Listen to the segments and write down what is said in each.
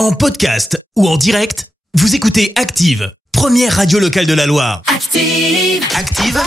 En podcast ou en direct, vous écoutez Active, première radio locale de la Loire. Active. Active,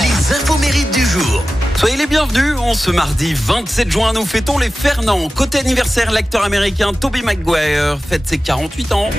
les infos mérites du jour. Soyez les bienvenus, en ce mardi 27 juin, nous fêtons les Fernand. Côté anniversaire, l'acteur américain Toby Maguire fête ses 48 ans.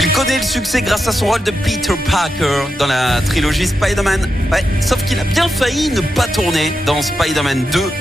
Il connaît le succès grâce à son rôle de Peter Parker dans la trilogie Spider-Man. Ouais, sauf qu'il a bien failli ne pas tourner dans Spider-Man 2.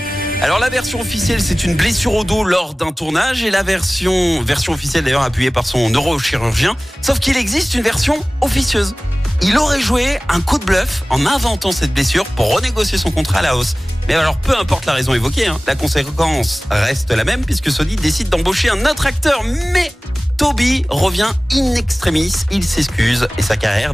Alors la version officielle, c'est une blessure au dos lors d'un tournage et la version version officielle d'ailleurs appuyée par son neurochirurgien. Sauf qu'il existe une version officieuse. Il aurait joué un coup de bluff en inventant cette blessure pour renégocier son contrat à la hausse. Mais alors, peu importe la raison évoquée, hein, la conséquence reste la même puisque Sony décide d'embaucher un autre acteur. Mais Toby revient in extremis, il s'excuse et sa carrière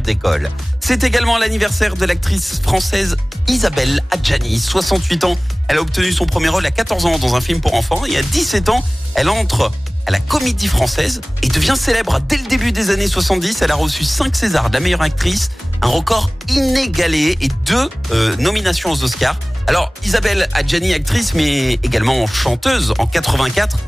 décolle. C'est également l'anniversaire de l'actrice française Isabelle Adjani, 68 ans. Elle a obtenu son premier rôle à 14 ans dans un film pour enfants et à 17 ans, elle entre à la comédie française et devient célèbre dès le début des années 70. Elle a reçu 5 Césars de la meilleure actrice, un record inégalé et deux euh, nominations aux Oscars. Alors Isabelle Adjani, actrice mais également chanteuse en 84,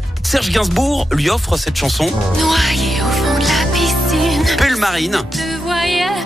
Serge Gainsbourg lui offre cette chanson Noyé au fond de la piscine. Pull Marine,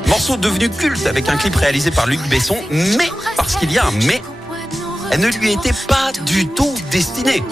morceau devenu culte avec un clip réalisé par Luc Besson, mais parce qu'il y a un mais, elle ne lui était pas du tout destinée.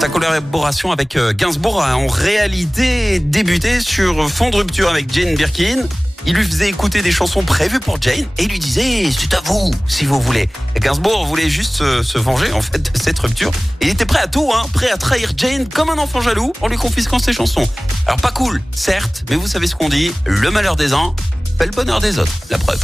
Sa collaboration avec euh, Gainsbourg a en réalité débuté sur fond de rupture avec Jane Birkin. Il lui faisait écouter des chansons prévues pour Jane et lui disait c'est à vous si vous voulez. Gainsbourg voulait juste se venger en fait de cette rupture. Il était prêt à tout, hein, prêt à trahir Jane comme un enfant jaloux en lui confisquant ses chansons. Alors pas cool, certes, mais vous savez ce qu'on dit, le malheur des uns fait le bonheur des autres. La preuve.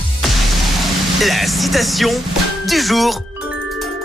La citation du jour.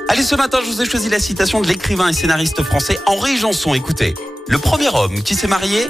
Allez, ce matin, je vous ai choisi la citation de l'écrivain et scénariste français Henri Janson. Écoutez, le premier homme qui s'est marié,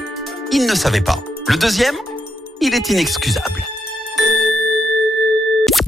il ne savait pas. Le deuxième, il est inexcusable.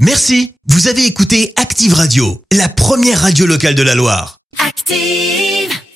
Merci, vous avez écouté Active Radio, la première radio locale de la Loire. Active.